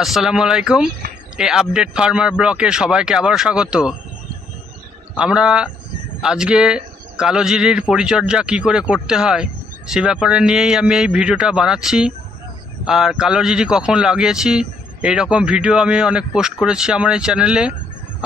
আসসালামু আলাইকুম। এই আপডেট ফার্মার ব্লকে সবাইকে আবার স্বাগত। আমরা আজকে কালোজিরির পরিচর্যা কি করে করতে হয় সে ব্যাপারে নিয়েই আমি এই ভিডিওটা বানাচ্ছি। আর কালোজিরি কখন লাগিয়েছি এই রকম ভিডিও আমি অনেক পোস্ট করেছি আমার এই চ্যানেলে।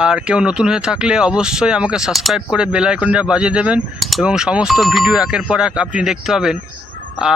আর কেউ নতুন হয়ে থাকলে অবশ্যই আমাকে সাবস্ক্রাইব করে বেল আইকনটা বাজিয়ে দেবেন এবং সমস্ত ভিডিও একের পর এক আপনি দেখতে পাবেন।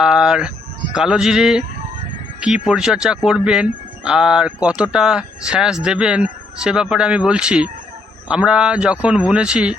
আর কালোজিরি কি পরিচর্যা করবেন আর কতটা স্যাঁস দেবেন সে ব্যাপারে আমি বলছি। আমরা যখন বুনেছি,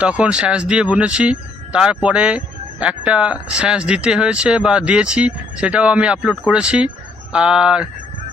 তখন স্যাঁস দিয়ে বুনেছি, তারপরে একটা স্যাঁস দিতে হয়েছে বা দিয়েছি, সেটাও আমি আপলোড করেছি। আর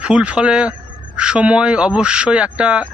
ফুল ফলে সময় অবশ্যই একটা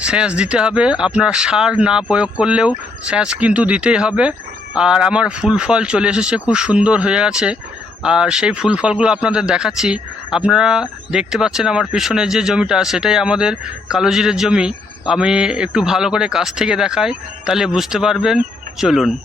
স্যাঁস দিতে হবে। আপনার সার না প্রয়োগ করলেও স্যাঁস কিন্তু দিতেই হবে। আর আমার ফুল ফল চলে এসেছে, খুব সুন্দর হয়ে গেছে আর সেই ফুল ফলগুলো আপনাদের দেখাচ্ছি। আপনারা দেখতে পাচ্ছেন আমার পিছনে যে জমিটা, সেটাই আমাদের কালোজিরের জমি। আমি একটু ভালো করে কাছ থেকে দেখাই, তাহলে বুঝতে পারবেন। চলুন।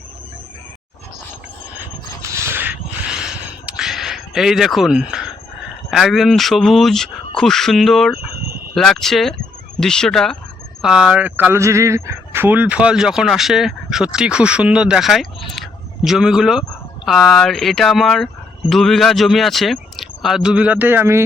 এই দেখুন, একদিন সবুজ, খুব সুন্দর লাগছে দৃশ্যটা। আর কালোজিরির ফুল, ফল যখন আসে সত্যি খুব সুন্দর দেখায় জমিগুলো। আর এটা আমার দু বিঘা জমি আছে। আর দু বিঘাতেই আমি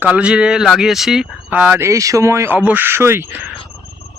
কালো জিরে লাগিয়েছি। আর এই সময় অবশ্যই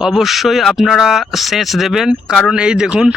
অবশ্যই আপনারা সেচ দেবেন। কারণ এই দেখুন,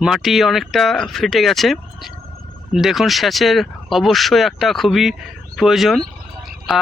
মাটি অনেকটা ফেটে গেছে। দেখুন, সেচের অবশ্যই একটা খুবই প্রয়োজন।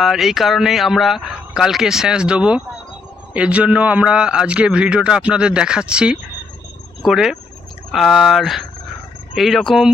আর এই কারণেই আমরা কালকে সেচ দেবো। এর জন্য আমরা আজকে ভিডিওটা আপনাদের দেখাচ্ছি করে। আর এই রকম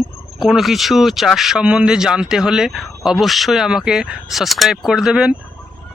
কোনো কিছু চাষ সম্বন্ধে জানতে হলে অবশ্যই আমাকে সাবস্ক্রাইব করে দেবেন।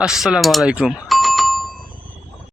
আসসালামু আলাইকুম।